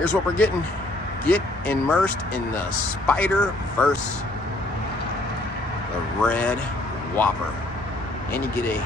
Here's what we're getting. Get immersed in the Spider-Verse. The Red Whopper. And you get a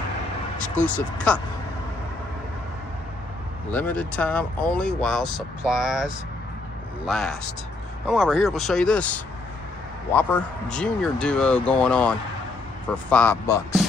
exclusive cup. Limited time only while supplies last. And while we're here, we'll show you this Whopper Junior Duo going on for five bucks.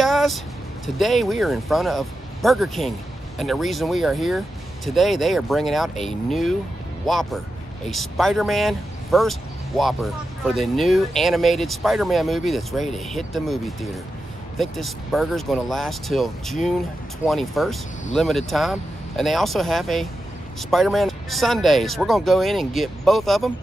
Guys, today we are in front of Burger King, and the reason we are here today, they are bringing out a new Whopper, a Spider-Man first Whopper for the new animated Spider-Man movie that's ready to hit the movie theater. I think this burger is going to last till June 21st, limited time, and they also have a Spider-Man Sundae. So we're going to go in and get both of them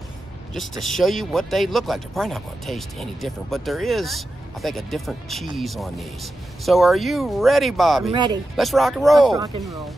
just to show you what they look like. They're probably not going to taste any different, but there is I think, a different cheese on these. So are you ready, Bobby? I'm ready. Let's rock and roll. Let's rock and roll.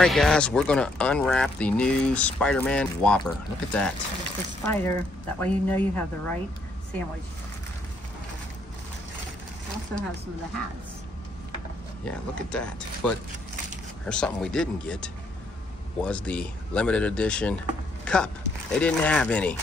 All right, guys, we're gonna unwrap the new Spider-Man Whopper. Look at that. There's the spider. That way you know you have the right sandwich. Also has some of the hats. Yeah, look at that. But there's something we didn't get was the limited edition cup. They didn't have any.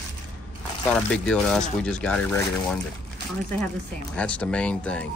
It's not a big deal to us. We just got a regular one, but As long as they have the sandwich. that's the main thing.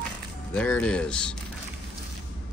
There it is.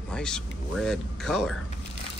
Nice red color.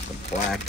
The black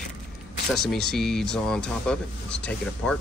sesame seeds on top of it. Let's take it apart.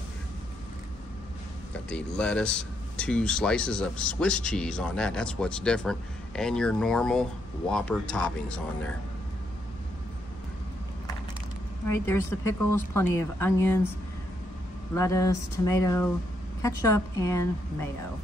Got the lettuce, two slices of Swiss cheese on that. That's what's different. And your normal Whopper toppings on there. All right, there's the pickles, plenty of onions, lettuce, tomato, ketchup, and mayo.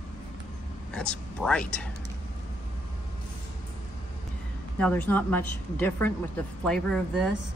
That's bright. Now there's not much different with the flavor of this,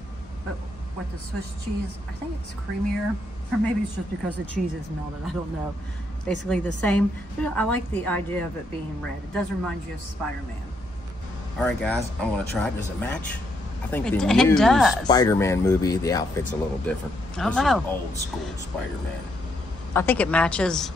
with the Swiss cheese, I think it's creamier, or maybe it's just because the cheese is melted, I don't know. Basically the same. You know, I like the idea of it being red. It does remind you of Spider-Man. All right, guys, I'm gonna try it. Does it match? I think It the it new. Spider-Man movie, the outfit's a little different. I don't this know. old school Spider-Man. I think it matches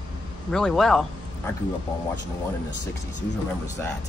really well. I grew up on watching the one in the 60s. Who remembers that?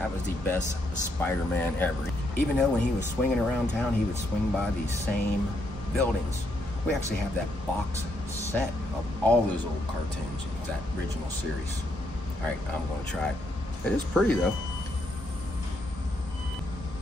That was the best Spider-Man ever. Even though when he was swinging around town, he would swing by these same buildings. We actually have that box set of all those old cartoons, that original series. All right, I'm gonna try it. It is pretty though.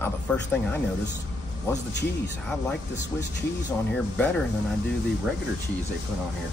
Now the first thing I noticed was the cheese. I like the Swiss cheese on here better than I do the regular cheese they put on here.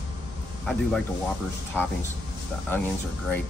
I do like the Whoppers toppings. The onions are great.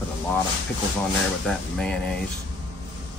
Put a lot of pickles on there with that mayonnaise.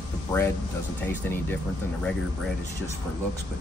The bread doesn't taste any different than the regular bread. It's just for looks, but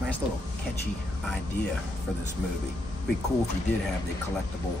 nice little catchy idea for this movie. Be cool if you did have the collectible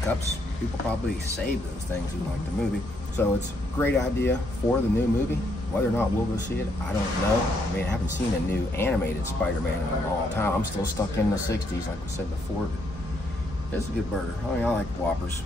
cups. People probably save those things who like the movie. So it's a great idea for the new movie. Whether or not we'll go see it, I don't know. I mean, I haven't seen a new animated Spider-Man in a long time. I'm still stuck in the 60s, like we said before. It's a good burger. Oh, I mean, I like Whoppers.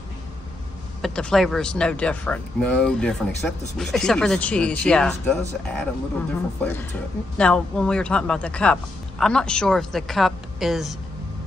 But the flavor is no different. No different, except the Swiss cheese. Except for the cheese, the yeah. cheese does add a little different flavor to it. Now, when we were talking about the cup, I'm not sure if the cup is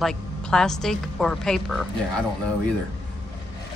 like plastic or paper. Yeah, I don't know either.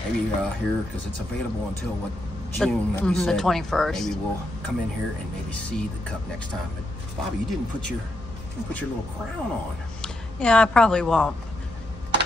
Maybe uh, here, because it's available until what June, like we mhm, the 21st. Maybe we'll come in here and maybe see the cup next time. But Bobby, you didn't put your you didn't put your little crown on. Yeah, I probably won't.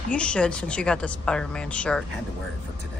You should since you got the Spider-Man shirt. Had to wear it for today.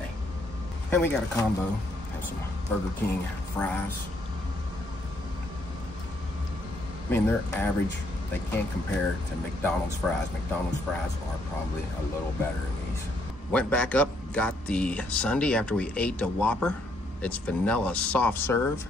And we got a combo. Have some Burger King fries. I mean, they're average. They can't compare to McDonald's fries. McDonald's fries are probably a little better than these. Went back up, got the Sundae after we ate the Whopper. It's vanilla soft serve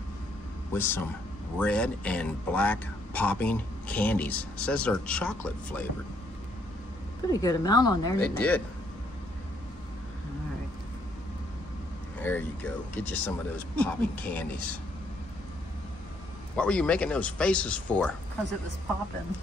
with some red and black popping candies. It says they're chocolate flavored. Pretty good amount on there. They did. All right. There you go. Get you some of those popping candies. What were you making those faces for? Because it was popping.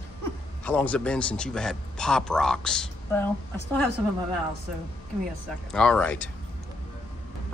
How long's it been since you've had Pop Rocks? Well, I still have some in my mouth, so give me a second. All right.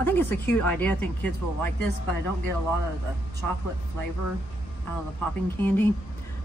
I think it's a cute idea. I think kids will like this, but I don't get a lot of the chocolate flavor out of the popping candy.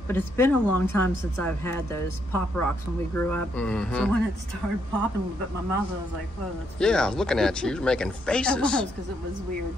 But it's been a long time since I've had those pop rocks when we grew up. So when it started popping a little bit my mouth, I was like, whoa, that's weird. Yeah, I was looking at you. You're making faces. It was because it was weird.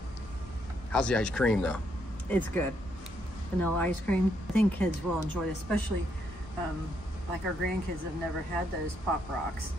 How's the ice cream though? It's good. Vanilla ice cream. I think kids will enjoy it, especially um, like our grandkids have never had those pop rocks.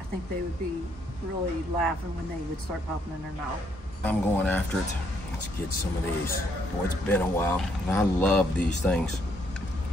I think they would be really laughing when they would start popping in their mouth. I'm going after it. Let's get some of these. Boy, it's been a while. And I love these things.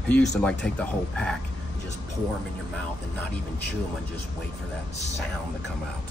He used to like take the whole pack, and just pour them in your mouth and not even chew them and just wait for that sound to come out.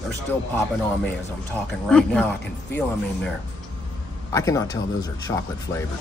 They're still popping on me as I'm talking right now. I can feel them in there. I cannot tell those are chocolate flavored.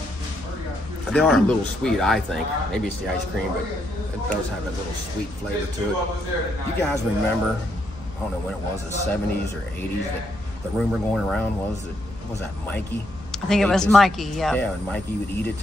They are a little sweet, I think. Maybe it's the ice cream, but it does have a little sweet flavor to it. You guys remember, I don't know when it was, the 70s or 80s, that the rumor going around was that, was that Mikey? I think it was this- Mikey, yeah. Yeah, and Mikey would eat it,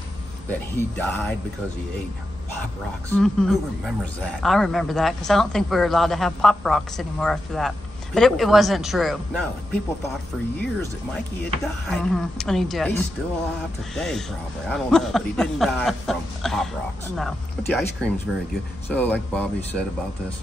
that he died because he ate Pop Rocks. Mm-hmm. Who remembers that? I remember that because I don't think we were allowed to have pop rocks anymore after that. But it, it wasn't true. No, people thought for years that Mikey had died. Mm-hmm. And he did. He's still alive today, probably. I don't know, but he didn't die from Pop Rocks. No. But the ice cream is very good. So, like Bobby said about this,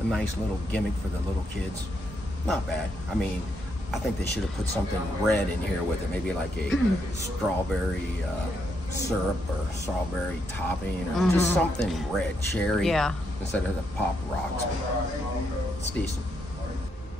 a nice little gimmick for the little kids. Not bad. I mean, I think they should have put something red in here with it, maybe like a strawberry uh, syrup or strawberry topping, or just something red, cherry, Mm-hmm. Yeah. instead of the Pop Rocks. It's decent.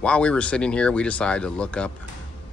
While we were sitting here, we decided to look up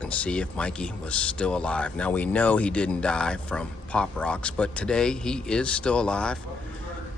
and see if Mikey was still alive. Now we know he didn't die from Pop Rocks, but today he is still alive.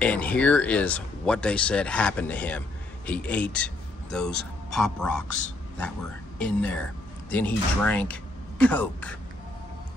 And here is what they said happened to him. He ate those Pop Rocks that were in there. Then he drank Coke,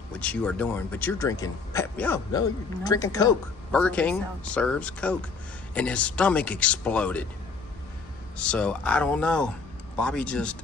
which you are doing, but you're drinking Pep. Yeah, no, you're drinking it's not. Coke. Burger That's what it King sounds- serves Coke. And his stomach exploded. So I don't know. Bobby just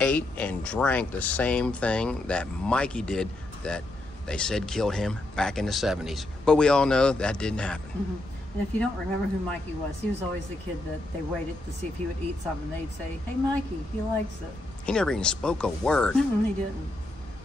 ate and drank the same thing that Mikey did that they said killed him back in the 70s. But we all know that didn't happen. Mm-hmm. And if you don't remember who Mikey was, he was always the kid that they waited to see if he would eat something. They'd say, "Hey, Mikey, he likes it." He never even spoke a word. He didn't.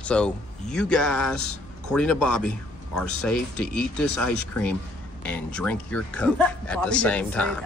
So you guys, according to Bobby, are safe to eat this ice cream and drink your Coke at the same time.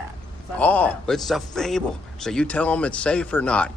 so Oh, it's a fable. So you tell them it's safe or not.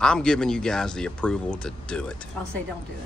I'm giving you guys the approval to do it. I'll say, "Don't do it."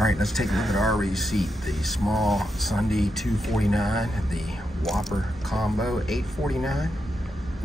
All right, let's take a look at our receipt. The small Sundae 249 and the Whopper combo 849.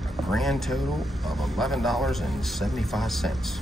A grand total of $11.75.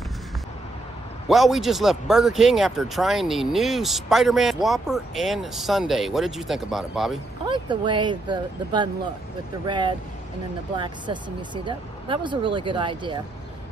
Well, we just left Burger King after trying the new Spider-Man Whopper and Sundae. What did you think about it, Bobby? I like the way the, the bun looked with the red and then the black sesame seed. That, that was a really good idea.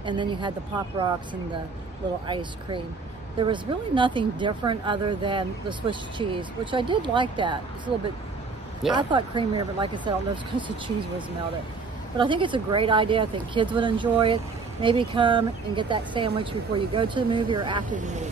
And then you had the Pop Rocks and the little ice cream. There was really nothing different other than the Swiss cheese, which I did like that. It's a little bit, Yeah. I thought creamier, but like I said, I don't know if it's because the cheese was melted. But I think it's a great idea. I think kids would enjoy it. Maybe come and get that sandwich before you go to the movie or after the movie.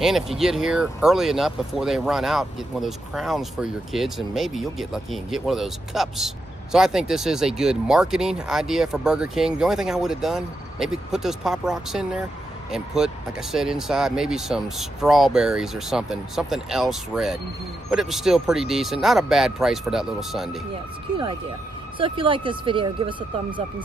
And if you get here early enough before they run out, get one of those crowns for your kids, and maybe you'll get lucky and get one of those cups. So I think this is a good marketing idea for Burger King. The only thing I would have done, maybe put those Pop Rocks in there and put, like I said, inside maybe some strawberries or something, something else red. Mm-hmm. But it was still pretty decent. Not a bad price for that little Sundae. Yeah, it's a cute idea. So if you like this video, give us a thumbs up and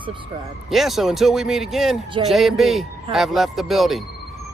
subscribe. Yeah, so until we meet again, J J and B and B have left the building.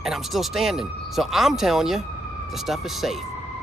And I'm still standing. So I'm telling you, the stuff is safe.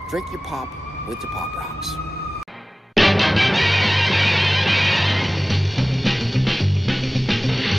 Drink your pop with your Pop Rocks.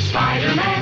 Spider-Man.